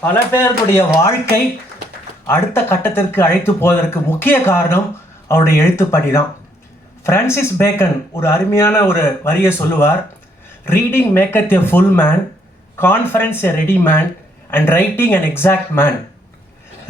பல பேருடைய வாழ்க்கை அடுத்த கட்டத்திற்கு அழைத்து போவதற்கு முக்கிய காரணம் அவருடைய எழுத்துப்படி தான் ஃப்ரான்சிஸ் பேக்கன் ஒரு அருமையான ஒரு வரியை சொல்லுவார். Reading maketh a full man conference a ready man and writing and exact man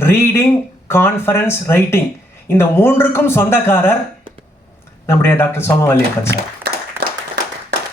reading conference writing இந்த மூன்றுக்கும் சொந்தக்காரர் நம்முடைய டாக்டர் சோமவல்லியப்பன் சார்.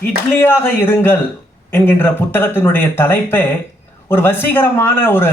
இட்லியாக இருங்கள் என்கின்ற புத்தகத்தினுடைய தலைப்பே ஒரு வசீகரமான ஒரு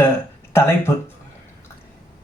தலைப்பு.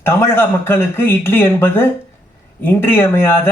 தமிழக மக்களுக்கு இட்லி என்பது இன்றியமையாத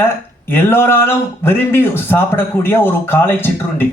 எல்லோராலும் விரும்பி சாப்பிடக்கூடிய ஒரு காலை சிற்றுண்டி.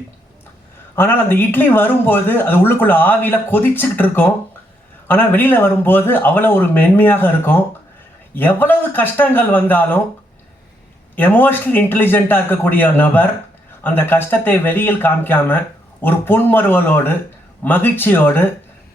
ஆனால் அந்த இட்லி வரும்போது அது உள்ளுக்குள்ள ஆவியில் கொதிச்சுக்கிட்டு இருக்கும். ஆனால் வெளியில் வரும்போது அவ்வளோ ஒரு மென்மையாக இருக்கும். எவ்வளவு கஷ்டங்கள் வந்தாலும் எமோஷ்னல் இன்டெலிஜென்ட்டாக இருக்கக்கூடிய நபர் அந்த கஷ்டத்தை வெளியில் காமிக்காமல் ஒரு புன்மறுவலோடு மகிழ்ச்சியோடு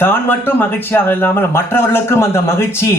தான் மட்டும் மகிழ்ச்சியாக இல்லாமல் மற்றவர்களுக்கும் அந்த மகிழ்ச்சி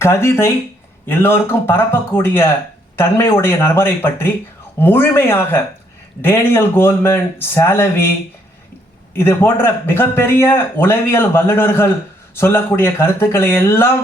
கதிதை எல்லோருக்கும் பரப்பக்கூடிய தன்மையுடைய நபரை பற்றி முழுமையாக டேனியல் கோல்மன் சேலவி இது போன்ற மிகப்பெரிய உளவியல் வல்லுநர்கள் சொல்லக்கூடிய கருத்துக்களை எல்லாம்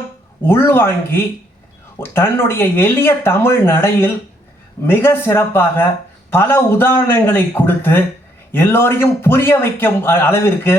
உள்வாங்கி தன்னுடைய எளிய தமிழ் நடையில் மிக சிறப்பாக பல உதாரணங்களை கொடுத்து எல்லோரையும் புரிய வைக்கும் அ- அளவிற்கு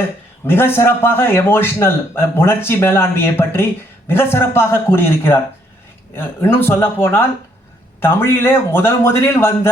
மிக சிறப்பாக எமோஷனல் உணர்ச்சி மேலாண்மையை பற்றி மிக சிறப்பாக கூறியிருக்கிறார். இன்னும் சொல்ல போனால் தமிழிலே முதல் முதலில் வந்த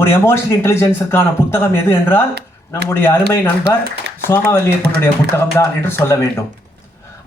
ஒரு எமோஷனல் இன்டெலிஜென்ஸுக்கான புத்தகம் எது என்றால் நம்முடைய அருமை நண்பர் சோமவல்லியப்பனுடைய புத்தகம் தான் என்று சொல்ல வேண்டும்.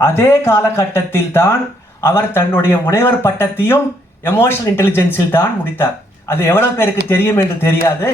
அதே காலகட்டத்தில் தான் அவர் தன்னுடைய முனைவர் பட்டத்தையும் எமோஷனல் இன்டெலிஜென்ஸில் தான் முடித்தார். அது எவ்வளவு பேருக்கு தெரியும் என்று தெரியாது.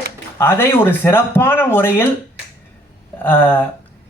அதை ஒரு சிறப்பான முறையில்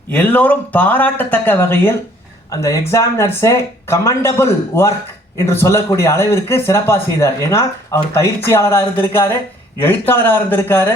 எல்லோரும் பாராட்டத்தக்க வகையில் அந்த எக்ஸாமினர்ஸே கமெண்டபிள் ஒர்க் என்று சொல்லக்கூடிய அளவிற்கு சிறப்பாக செய்தார். ஏன்னா அவர் பயிற்சியாளராக இருந்திருக்காரு எழுத்தாளராக இருந்திருக்காரு